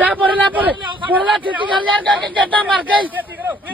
ਲੈ ਪਰ ਲੈ ਪਰ ਪਰ ਲੈ ਛੇਤੀ ਕਰ ਯਾਰ ਕਿ ਜੱਟਾ ਮਰ ਗਈ।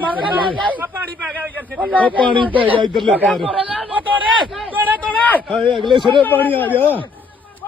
ਮਰ ਗਿਆ ਲੈ ਗਈ। ਪਾਣੀ ਪੈ ਗਿਆ ਯਾਰ ਉਹ ਲੈ ਉਹ ਪਾਣੀ ਪੈ ਗਿਆ ਇੱਧਰਲੇ ਪਾਰ ਉਹ ਤੋੜੇ ਤੋੜੇ ਤੋੜੇ। ਹਾਏ ਅਗਲੇ ਸਿਰੇ ਪਾਣੀ ਆ ਗਿਆ।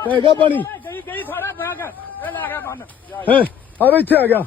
ਪੈ ਗਿਆ ਪਾਣੀ? ਗਈ ਗਈ ਸਾਰਾ ਬੈਗ ਇਹ ਲਾ ਗਿਆ ਬੰਨ। ਹੈ ਆ ਇੱਥੇ ਆ ਗਿਆ।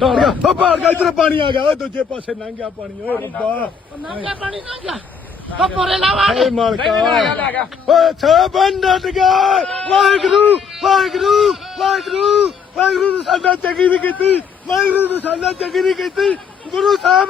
ਟਾੜ ਗਿਆ। ਉਹ ਪਾੜ ਗਿਆ ਇੱਧਰ ਪਾਣੀ ਆ ਗਿਆ। ਓਏ ਦੂਜੇ ਪਾਸੇ ਲੰਘ ਗਿਆ ਪਾਣੀ। ਓਏ ਰੱਬਾ। ਨੰਗਾ ਪਾਣੀ ਨਾ ਗਿਆ ਪੋਰੇ ਲਾਵਾ ਹਾਏ ਮਾਲਕਾ। ਓਏ ਛੇ ਬੰਦਟ ਗਏ ਵਾਹਿਗੁਰੂ ਵਾਹਿਗੁਰੂ ਵਾਹਿਗੁਰੂ। ਵਾਹਿਗੁਰੂ ਨੇ ਸਾਡਾ ਚੰਗੀ ਨਹੀਂ ਕੀਤੀ। ਵਾਹਿਗੁਰੂ ਨੇ ਸਾਡਾ ਚੰਗੀ ਨਹੀਂ ਕੀਤੀ। ਗੁਰੂ ਸਾਹਿਬ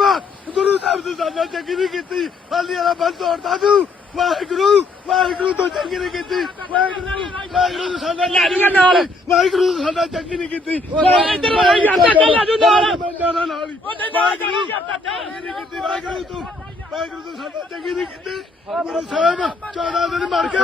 ਗੁਰੂ ਸਾਹਿਬ ਨੇ ਸਾਡਾ ਚੰਗੀ ਨਹੀਂ ਕੀਤੀ। ਹਾਲੀ ਵਾਲਾ ਬੰਦ ਤੋੜਦਾ ਤੂੰ ਵਾਹਿਗੁਰੂ ਵਾਹਿਗੁਰੂ ਤੋਂ ਚੰਗੀ ਨਹੀਂ ਕੀਤੀ। ਵਾਹਿਗੁਰੂ ਵਾਹਿਗੁਰੂ ਸਾਡਾ ਲੈ ਜੂਗਾ ਨਾਲ। ਵਾਹਿਗੁਰੂ ਸਾਡਾ ਚੰਗੀ ਨਹੀਂ ਕੀਤੀ। ਇੱਧਰ ਆ ਯਾਰ, ਚਾਚਾ ਲੈ ਜਾਊ ਨਾਲ। ਨਾਲ ਹੀ ਚਾਚਾ। ਚੰਗੀ ਨਹੀਂ ਕੀਤੀ। ਵਾਹਿਗੁਰੂ ਤੂੰ। ਵਾਹਿਗੁਰੂ ਤੂੰ ਸਾਡਾ ਚੰਗੀ ਨਹੀਂ ਕੀਤੀ। ਗੁਰੂ ਸਾਹਿਬ 14 ਦਿਨ ਮਰ ਗਏ।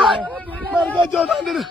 ਮਰ ਗਏ 14 ਦਿਨ।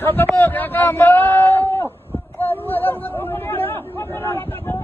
ਖਤਮ ਹੋ ਗਿਆ ਕੰਮ।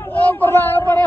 ਉਹ ਪਰਵਾਹ ਪਰ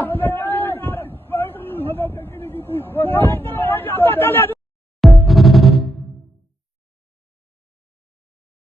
ਚੱਲ।